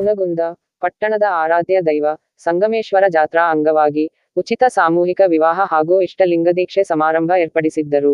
ಹುನಗುಂದ ಪಟ್ಟಣದ ಆರಾಧ್ಯ ದೈವ, ಸಂಗಮೇಶ್ವರ ಜಾತ್ರಾ ಅಂಗವಾಗಿ ಉಚಿತ ಸಾಮೂಹಿಕ ವಿವಾಹ ಹಾಗೂ ಇಷ್ಟಲಿಂಗದೀಕ್ಷೆ ಸಮಾರಂಭ ಏರ್ಪಡಿಸಿದ್ದರು.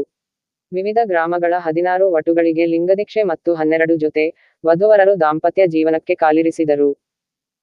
ವಿವಿಧ ಗ್ರಾಮಗಳ ಹದಿನಾರು ವಟುಗಳಿಗೆ ಲಿಂಗದೀಕ್ಷೆ ಮತ್ತು ಹನ್ನೆರಡು ಜೊತೆ ವಧುವರರು ದಾಂಪತ್ಯ ಜೀವನಕ್ಕೆ ಕಾಲಿರಿಸಿದರು.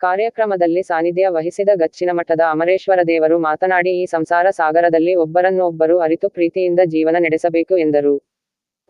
ಕಾರ್ಯಕ್ರಮದಲ್ಲಿ ಸಾನ್ನಿಧ್ಯ ವಹಿಸಿದ ಗಚ್ಚಿನ ಮಠದ ಅಮರೇಶ್ವರ ದೇವರು ಮಾತನಾಡಿ, ಈ ಸಂಸಾರ ಸಾಗರದಲ್ಲಿ ಒಬ್ಬರನ್ನೊಬ್ಬರು ಅರಿತು ಪ್ರೀತಿಯಿಂದ ಜೀವನ ನಡೆಸಬೇಕು ಎಂದರು.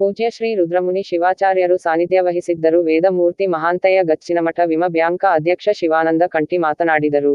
ಪೂಜ್ಯ ಶ್ರೀ ರುದ್ರಮುನಿ ಶಿವಾಚಾರ್ಯರು ಸಾನ್ನಿಧ್ಯ ವಹಿಸಿದ್ದರು. ವೇದಮೂರ್ತಿ ಮಹಾಂತಯ್ಯ ಗಚ್ಚಿನಮಠ ವಿಮ ಬ್ಯಾಂಕ ಅಧ್ಯಕ್ಷ ಶಿವಾನಂದ ಕಂಟಿ ಮಾತನಾಡಿದರು.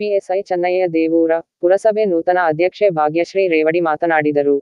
ಪಿಎಸ್ಐ ಚೆನ್ನಯ್ಯ ದೇವೂರ ಪುರಸಭೆ ನೂತನ ಅಧ್ಯಕ್ಷೆ ಭಾಗ್ಯಶ್ರೀ ರೇವಡಿ ಮಾತನಾಡಿದರು.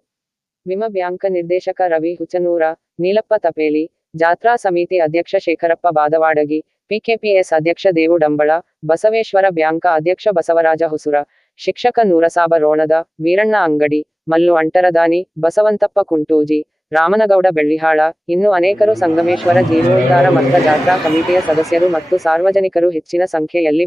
ವಿಮ ಬ್ಯಾಂಕ ನಿರ್ದೇಶಕ ರವಿ ಹುಚನೂರ ನೀಲಪ್ಪ ತಪೇಲಿ, ಜಾತ್ರಾ ಸಮಿತಿ ಅಧ್ಯಕ್ಷ ಶೇಖರಪ್ಪ ಬಾದವಾಡಗಿ ಪಿಕೆಪಿಎಸ್ ಅಧ್ಯಕ್ಷ ದೇವು ಡಂಬಳ ಬಸವೇಶ್ವರ ಬ್ಯಾಂಕ ಅಧ್ಯಕ್ಷ ಬಸವರಾಜ ಹುಸುರ, ಶಿಕ್ಷಕ ನೂರಸಾಬ ರೋಣದ, ವೀರಣ್ಣ ಅಂಗಡಿ, ಮಲ್ಲು ಅಂಟರದಾನಿ, ಬಸವಂತಪ್ಪ ಕುಂಟೂಜಿ, ರಾಮನಗೌಡ ಬೆಳ್ಳಿಹಾಳ, ಇನ್ನು ಅನೇಕರು ಸಂಗಮೇಶ್ವರ ಜೀರ್ಣೋದ್ಧಾರ ಮತ್ತ ಜಾತ್ರಾ ಕಮಿಟಿಯ ಸದಸ್ಯರು ಮತ್ತು ಸಾರ್ವಜನಿಕರು ಹೆಚ್ಚಿನ ಸಂಖ್ಯೆಯಲ್ಲಿ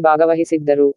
ಭಾಗವಹಿಸಿದ್ದರು.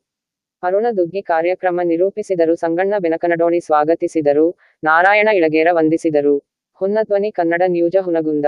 ಅರುಣ ದುಗ್ಗಿ ಕಾರ್ಯಕ್ರಮ ನಿರೂಪಿಸಿದರು, ಸಂಗಣ್ಣ ಬೆನಕನಡೋಣಿ ಸ್ವಾಗತಿಸಿದರು, ನಾರಾಯಣ ಇಳಗೇರ ವಂದಿಸಿದರು. ಹುನ್ನಧ್ವನಿ ಕನ್ನಡ ನ್ಯೂಜ ಹುನಗುಂದ.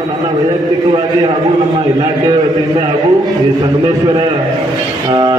ನಾನು ನನ್ನ ವೈಯಕ್ತಿಕವಾಗಿ ಹಾಗೂ ನಮ್ಮ ಇಲಾಖೆ ವತಿಯಿಂದ ಹಾಗೂ ಈ ಸಂಗಮೇಶ್ವರ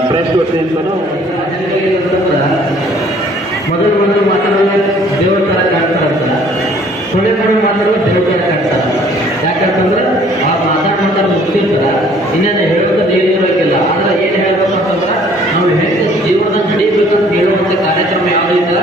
ಟ್ರಸ್ಟ್ ವತಿಯಿಂದನೂ ಮೊದಲು ಮೊದಲು ಮಾತಾಡೋದು ದೇವರ ಥರ ಕಾಣ್ತಾರಂತ ಕೊನೆ ಕೊನೆ ಮಾತಾಡೋದು ದೇವ್ರ ಥರ ಕಾಣ್ತಾರ ಯಾಕಂತಂದ್ರೆ ಆ ಮಾತಾಡ್ ಮುಖ್ಯ ಮುಗಿಸಿರ್ತಾರ ಇನ್ನೇನು ಹೇಳೋದು ಏನಿರಬೇಕಿಲ್ಲ ಆದ್ರೆ ಏನು ಹೇಳ್ಬೇಕು ಅಂತಂದ್ರೆ, ನಾವು ಹೇಗೆ ಜೀವನ ನಡೀಬೇಕಂತ ಹೇಳುವಂಥ ಕಾರ್ಯಕ್ರಮ ಯಾವ್ದು ಇದ್ದಲ್ಲ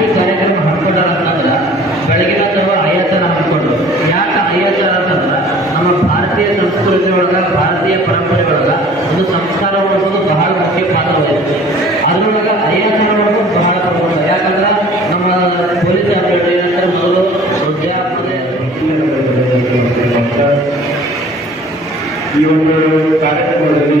ಕಾರ್ಯಕ್ರಮದಲ್ಲಿ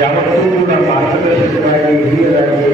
ಯಾವತ್ತೂ ಕೂಡ ಮಾರ್ಗದರ್ಶಕರಾಗಿ ಹಿರಿಯರಾಗಿ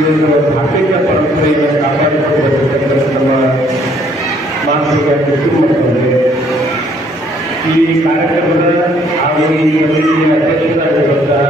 ಒಂದು ಧಾರ್ಮಿಕ ಪರಂಪರೆಯನ್ನು ಕಾಪಾಡಿಕೊಳ್ಳಬೇಕಂತ ನಮ್ಮ ಮಾನಸಿಕ ಮಾಡಿದ್ದಾರೆ. ಈ ಕಾರ್ಯಕ್ರಮದ ಹಾಗೂ ಈ ಸಮಿತಿಯ ಅಧ್ಯಕ್ಷರಾಗಿರುವಂತಹ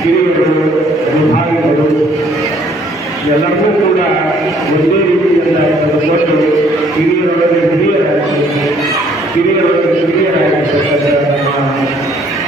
ಹಿರಿಯರು ವಿಭಾಗಗಳು ಎಲ್ಲರಿಗೂ ಕೂಡ ಒಂದೇ ರೀತಿಯಿಂದ ಕೊಟ್ಟು ಹಿರಿಯರೊಳಗೆ ಹಿರಿಯರಾಗಿ ಹಿರಿಯರೊಳಗೆ ಹಿರಿಯರಾಗಿರ್ತಕ್ಕಂಥ ನಮ್ಮ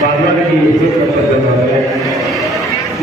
ಬಾಲ್ವಾಡಿಗೆ ಸೇರ್ಪಟ್ಟಂತೆ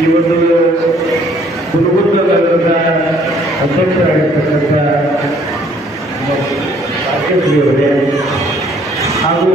ಈ ಒಂದು ಗುರುಗುತ್ತದ ಅಧ್ಯಕ್ಷರಾಗಿರ್ತಕ್ಕಂಥ ಅಧ್ಯಕ್ಷರಿಯವರೇ ಹಾಗೂ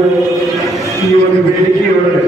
ಈ ಒಂದು ವೇದಿಕೆಯೊಳಗೆ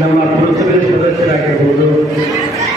ನಮ್ಮ ಪುರಸಭೆ ಸದಸ್ಯರಾಗಿರ್ಬೋದು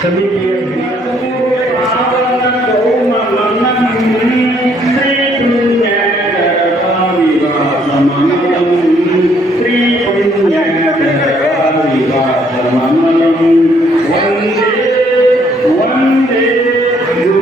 ಸಮಿತಿಯ